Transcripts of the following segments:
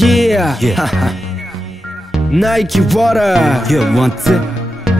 Yeah, Yeah. Nike Water Yeah, one, two.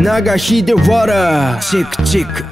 長秀 Water チェックチェック。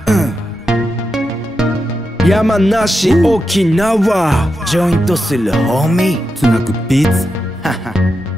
うん。山梨沖縄ジョイントするホーミー。つなぐビーツ。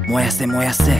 燃やせ燃やせ。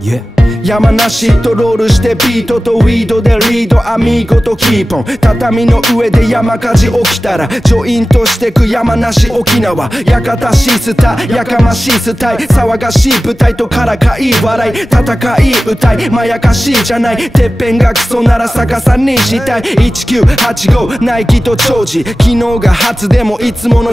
Yeah. 山梨とロールしてビートとウィードでリードアミーゴとキーポン。畳の上で山火事起きたらジョイントしてく山梨沖縄。館シスターやかましいスタイ騒がしい舞台とからかい笑い。戦い。歌いまやかしいじゃない。てっぺんがクソなら逆さにしたい1985ナイキと長寿昨日が初でもいつもの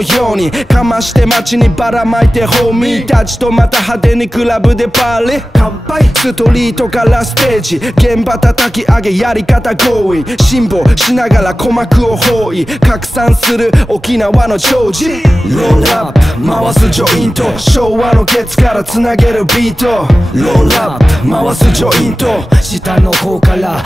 ように。かまして街にばらまいてホーミーたちとまた派手にクラブでパー。レ乾杯。ストリートからステージ現場叩き上げやり方強引。辛抱しながら鼓膜を包囲。拡散する沖縄の長寿ロールアップ回すジョイント。昭和のケツからつなげるビート。ロールアップ回すジョイント。下の方から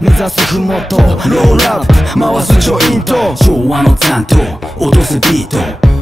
目指すふもと。ロールアップ回すジョイント。昭和の残と落とすビート。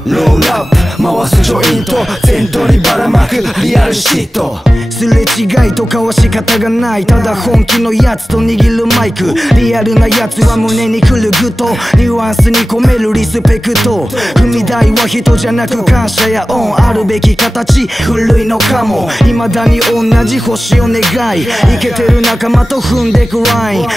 ロールアップ回すジョイント。全頭にばらまく。リアルシート。すれ違いとかは仕方がない。ただ本気のやつと握るマイク。リアルなやつは胸にくるグッとニュアンスに込めるリスペクト。踏み台は人じゃなく感謝や恩あるべき形。古いのかも。未だに同じ星を願い。イケてる仲間と踏んでくライン。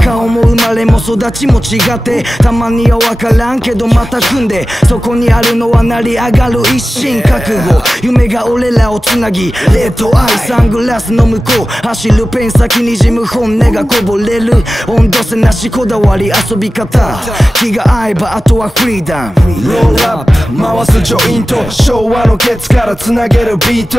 顔も生まれも育ちも違って。たまには分からんけどまた組んで。そこにあるのは成り上がる一心覚悟。夢が俺らをつなぎレッドアイサングラスの向こう。走るペン先にじむ本。音がこぼれる。温度差なしこだわり遊び方。気が合えばあとはフリーダム。ロールアップ回すジョイント。昭和のケツからつなげるビート。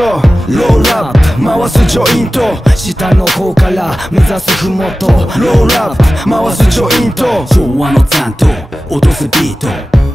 ロールアップ回すジョイント。下の方から目指すふもと。ロールアップ回すジョイント。昭和の残と落とすビート。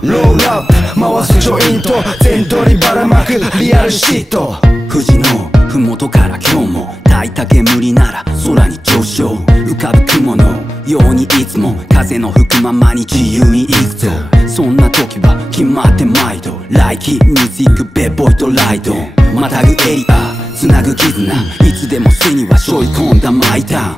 ロールアップ回すジョイント。全頭にばらまく。リアルシート。富士の麓から今日も炊いた煙なら空に上昇浮かぶ雲のようにいつも風の吹くままに自由に行くぞ。そんな時は決まって毎度。Like it, music, bad boy とライド。またぐエリアつなぐ絆。いつでも背には背負い込んだ巻いた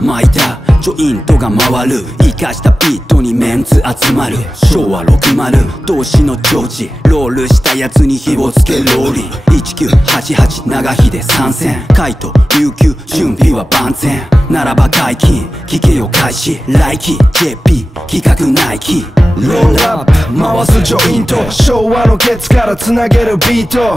巻いたジョイントが回る。生かしたビートにメンツ集まる。昭和60同士の常時ロールしたやつに火をつけローリー。1988長秀参戦。海斗琉球準備は万全。ならば解禁。聞けよ開始。来期 JP 企画ナイキロールアップ。回すジョイント。昭和のケツからつなげるビート。ロ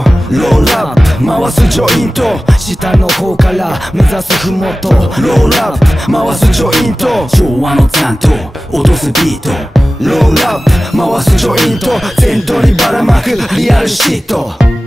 ールアップ。回すジョイント。下の方から目指すふもと。ロールアップ。回すジョイント。昭和の残と落とすビート。ロールアップ回すジョイント。全頭にばらまくリアルシート。